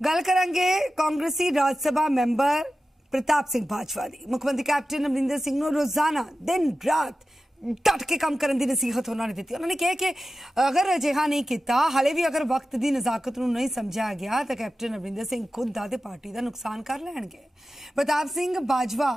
ਗੱਲ ਕਰਾਂਗੇ ਕਾਂਗਰਸੀ ਰਾਜ ਸਭਾ ਮੈਂਬਰ ਪ੍ਰਤਾਪ ਸਿੰਘ ਬਾਜਵਾ ਦੀ। ਮੁੱਖ ਮੰਤਰੀ ਕੈਪਟਨ ਅਮਰਿੰਦਰ ਸਿੰਘ ਨੂੰ ਰੋਜ਼ਾਨਾ, ਦਿਨ ਰਾਤ ਡਟ ਕੇ ਕੰਮ ਕਰਨ ਦੀ ਨਸੀਹਤ ਉਹਨਾਂ ਨੇ ਦਿੱਤੀ। ਉਹਨਾਂ ਨੇ ਕਿਹਾ ਕਿ ਅਗਰ ਅਜਿਹਾ ਨਹੀਂ ਕੀਤਾ, ਹਾਲੇ ਵੀ ਅਗਰ ਵਕਤ ਦੀ ਨਜ਼ਾਕਤ ਨੂੰ ਨਹੀਂ ਸਮਝਿਆ ਗਿਆ, ਤਾਂ ਕੈਪਟਨ ਅਮਰਿੰਦਰ ਸਿੰਘ ਖੁਦ ਦਾ ਤੇ ਪਾਰਟੀ ਦਾ ਨੁਕਸਾਨ ਕਰ ਲੈਣਗੇ। ਪ੍ਰਤਾਪ ਸਿੰਘ ਬਾਜਵਾ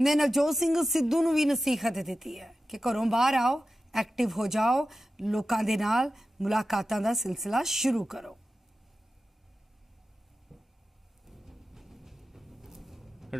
ਨੇ ਨਵਜੋਤ ਸਿੰਘ ਸਿੱਧੂ ਨੂੰ ਵੀ ਨਸੀਹਤ ਦਿੱਤੀ ਹੈ ਕਿ ਘਰੋਂ ਬਾਹਰ ਆਓ, ਐਕਟਿਵ ਹੋ ਜਾਓ, ਲੋਕਾਂ ਦੇ ਨਾਲ ਮੁਲਾਕਾਤਾਂ ਦਾ ਸਿਲਸਿਲਾ ਸ਼ੁਰੂ ਕਰੋ।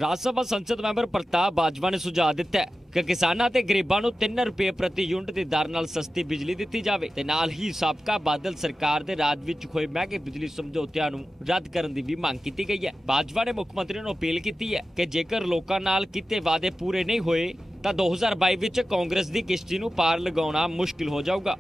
ਰਾਜ ਸਭਾ ਸੰਸਦ ਮੈਂਬਰ ਪ੍ਰਤਾਪ ਬਾਜਵਾ ਨੇ ਸੁਝਾਅ ਦਿੱਤਾ ਕਿ ਕਿਸਾਨਾਂ ਤੇ ਗਰੀਬਾਂ ਨੂੰ 3 ਰੁਪਏ ਪ੍ਰਤੀ ਯੂਨਿਟ ਦੀ ਦਰ ਨਾਲ ਸਸਤੀ ਬਿਜਲੀ ਦਿੱਤੀ ਜਾਵੇ ਤੇ ਨਾਲ ਹੀ ਸਾਬਕਾ ਬਾਦਲ ਸਰਕਾਰ ਦੇ ਰਾਜ ਵਿੱਚ ਹੋਏ ਮਹਿੰਗੇ ਬਿਜਲੀ ਸਮਝੌਤਿਆਂ ਨੂੰ ਰੱਦ ਕਰਨ ਦੀ ਵੀ ਮੰਗ ਕੀਤੀ ਗਈ ਹੈ। ਬਾਜਵਾ ਨੇ ਮੁੱਖ ਮੰਤਰੀ ਨੂੰ ਅਪੀਲ ਕੀਤੀ ਹੈ ਕਿ ਜੇਕਰ ਲੋਕਾਂ ਨਾਲ ਕੀਤੇ ਵਾਅਦੇ ਪੂਰੇ ਨਹੀਂ ਹੋਏ, ਤਾਂ 2022 ਵਿੱਚ ਕਾਂਗਰਸ ਦੀ ਕਿਸ਼ਤੀ ਨੂੰ ਪਾਰ ਲਗਾਉਣਾ ਮੁਸ਼ਕਿਲ ਹੋ ਜਾਊਗਾ।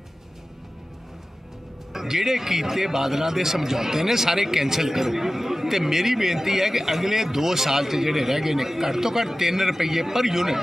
ਜਿਹੜੇ ਕੀਤੇ ਬਾਦਲਾਂ ਦੇ ਸਮਝੌਤੇ ਨੇ, ਸਾਰੇ ਕੈਨਸਲ ਕਰੋ। ਤੇ ਮੇਰੀ ਬੇਨਤੀ ਹੈ ਕਿ ਅਗਲੇ 2 ਸਾਲ ਤੇ ਜਿਹੜੇ ਰਹਿ ਗਏ ਨੇ, ਘੱਟ ਤੋਂ ਘੱਟ 3 ਰੁਪਏ ਪਰ ਯੂਨਿਟ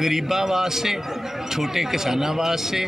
ਗਰੀਬਾਂ ਵਾਸਤੇ, ਛੋਟੇ ਕਿਸਾਨਾਂ ਵਾਸਤੇ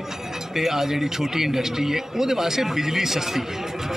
ਤੇ ਆ ਜਿਹੜੀ ਛੋਟੀ ਇੰਡਸਟਰੀ ਹੈ, ਉਹਦੇ ਵਾਸਤੇ ਬਿਜਲੀ ਸਸਤੀ।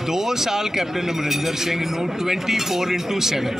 2 ਸਾਲ ਕੈਪਟਨ ਅਮਰਿੰਦਰ ਸਿੰਘ ਨੂੰ 24/7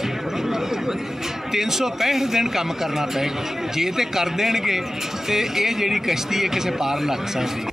365 ਦਿਨ ਕੰਮ ਕਰਨਾ ਪਏਗਾ। ਜੇ ਤੇ ਕਰ ਦੇਣਗੇ ਤੇ ਇਹ ਜਿਹੜੀ ਕਸ਼ਤੀ ਹੈ, ਕਿਸੇ ਪਾਰ ਲੱਗ ਸਕਦੀ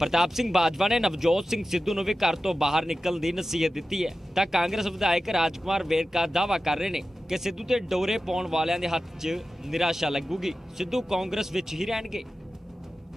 ਪ੍ਰਤਾਪ ਸਿੰਘ ਬਾਜਵਾ ਨੇ ਨਵਜੋਤ ਸਿੰਘ ਸਿੱਧੂ ਨੂੰ ਵੀ ਘਰ ਤੋਂ ਬਾਹਰ ਨਿਕਲਣ ਦੀ ਨਸੀਹਤ ਦਿੱਤੀ ਹੈ। ਤਾਂ ਕਾਂਗਰਸ ਵਿਧਾਇਕ ਰਾਜਕੁਮਾਰ ਵੇਰਕਾ ਦਾਵਾ ਕਰ ਰਹੇ ਨੇ ਕਿ ਸਿੱਧੂ ਤੇ ਡੋਰੇ ਪਾਉਣ ਵਾਲਿਆਂ ਦੇ ਹੱਥ 'ਚ ਨਿਰਾਸ਼ਾ ਲੱਗੂਗੀ। ਸਿੱਧੂ ਕਾਂਗਰਸ ਵਿੱਚ ਹੀ ਰਹਿਣਗੇ।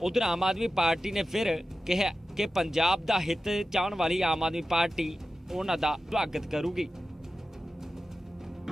ਉਧਰ ਆਮ ਆਦਮੀ ਪਾਰਟੀ ਨੇ ਫਿਰ ਕਿਹਾ ਕਿ ਪੰਜਾਬ ਦਾ ਹਿੱਤ ਚਾਹਣ ਵਾਲੀ ਆਮ ਆਦਮੀ ਪਾਰਟੀ ਉਹਨਾਂ ਦਾ ਸਵਾਗਤ ਕਰੂਗੀ।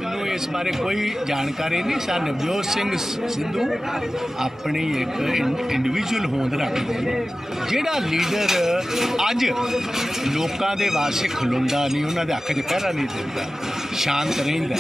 ਮੈਨੂੰ ਇਸ ਬਾਰੇ ਕੋਈ ਜਾਣਕਾਰੀ ਨਹੀਂ ਸਰ ਨਵਜੋਤ ਸਿੰਘ ਸਿੱਧੂ ਆਪਣੀ ਇੱਕ ਇੰਡੀਵਿਜੂਅਲ ਹੋਂਦ ਰੱਖਦੇ ਨੇ ਜਿਹੜਾ ਲੀਡਰ ਅੱਜ ਲੋਕਾਂ ਦੇ ਵਾਸਤੇ ਖਲੋਂਦਾ ਨਹੀਂ ਉਹਨਾਂ ਦੇ ਹੱਕ 'ਚ ਪਹਿਰਾ ਨਹੀਂ ਦਿੰਦਾ ਸ਼ਾਂਤ ਰਹਿੰਦਾ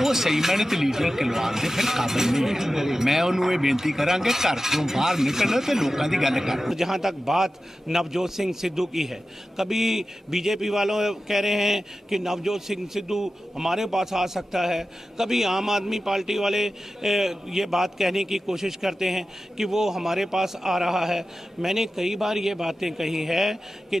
ਉਹ ਸਹੀ ਮਾਇਨੇ ਤੇ ਲੀਡਰ ਖਿਲਵਾਉਣ ਦੇ ਫਿਰ ਕਾਬਿਲ ਨਹੀਂ ਹੈ ਮੈਂ ਉਹਨੂੰ ਇਹ ਬੇਨਤੀ ਕਰਾਂਗੇ ਘਰ ਤੋਂ ਬਾਹਰ ਨਿਕਲਣਾ ਤੇ ਲੋਕਾਂ ਦੀ ਗੱਲ ਕਰ जहां तक बात नवजोत सिंह सिद्धू की है कभी बीजेपी वालों कह रहे हैं कि नवजोत सिंह सिद्धू हमारे पास आ सकता है। कभी आम आदमी पार्टी वाले ये बात कहने की कोशिश करते हैं कि वो हमारे पास आ रहा है। मैंने कई बार ये बातें कही है कि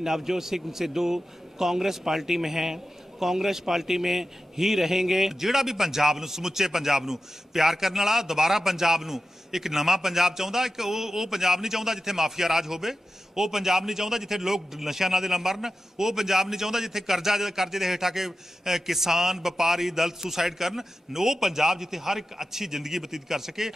नवजोत सिंह सिद्धू कांग्रेस पार्टी में हैं। कांग्रेस पार्टी में ही रहेंगे ਜਿਹੜਾ ਵੀ ਪੰਜਾਬ ਨੂੰ ਸਮੁੱਚੇ ਪੰਜਾਬ ਨੂੰ ਪਿਆਰ ਕਰਨ ਵਾਲਾ ਦੁਬਾਰਾ ਪੰਜਾਬ ਨੂੰ ਇੱਕ ਨਵਾਂ ਪੰਜਾਬ ਚਾਹੁੰਦਾ ਇੱਕ ਉਹ ਉਹ ਪੰਜਾਬ ਨਹੀਂ ਚਾਹੁੰਦਾ ਜਿੱਥੇ ਮਾਫੀਆ ਰਾਜ ਹੋਵੇ ਉਹ ਪੰਜਾਬ ਨਹੀਂ ਚਾਹੁੰਦਾ ਜਿੱਥੇ ਲੋਕ ਨਸ਼ਿਆਂ ਨਾਲ ਦੇ ਨਾਲ ਮਰਨ ਉਹ ਪੰਜਾਬ ਨਹੀਂ ਚਾਹੁੰਦਾ ਜਿੱਥੇ ਕਰਜ਼ਾ ਕਰਜ਼ੇ ਦੇ ਹੇਠਾਂ ਕੇ ਅਹ, ਕਿਸਾਨ ਵਪਾਰੀ ਦਲਤ ਸੁਸਾਈਡ ਕਰਨ ਉਹ ਪੰਜਾਬ ਜਿੱਥੇ ਹਰ ਇੱਕ ਅੱਛੀ ਜ਼ਿੰਦਗੀ ਬਤੀਤ ਕਰ ਸਕੇ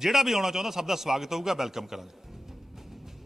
ਜਿਹੜਾ ਵੀ ਆਉਣਾ ਚਾਹੁੰਦਾ ਸਭ ਦਾ ਸਵਾਗਤ ਹੋਊਗਾ ਵੈਲਕਮ ਕਰਾਂਗੇ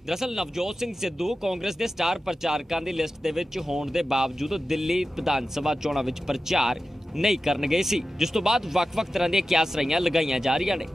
ਦਰਅਸਲ ਨਵਜੋਤ ਸਿੰਘ ਸਿੱਧੂ ਕਾਂਗਰਸ ਦੇ ਸਟਾਰ ਪ੍ਰਚਾਰਕਾਂ ਦੀ ਲਿਸਟ ਦੇ ਵਿੱਚ ਹੋਣ ਦੇ ਬਾਵਜੂਦ ਦਿੱਲੀ ਵਿਧਾਨ ਸਭਾ ਚੋਣਾਂ ਵਿੱਚ ਪ੍ਰਚਾਰ ਨਹੀਂ ਕਰਨ ਗਏ ਸੀ, ਜਿਸ ਤੋਂ ਬਾਅਦ ਵੱਖ-ਵੱਖ ਤਰ੍ਹਾਂ ਦੀਆਂ ਕਿਆਸਰਾਈਆਂ ਲਗਾਈਆਂ ਜਾ ਰਹੀਆਂ ਨੇ।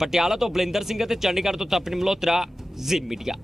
ਪਟਿਆਲਾ ਤੋਂ ਬਲਿੰਦਰ ਸਿੰਘ ਅਤੇ ਚੰਡੀਗੜ੍ਹ ਤੋਂ ਤਪਨੀ ਮਲਹੋਤਰਾ, ਜ਼ੀ ਮੀਡੀਆ।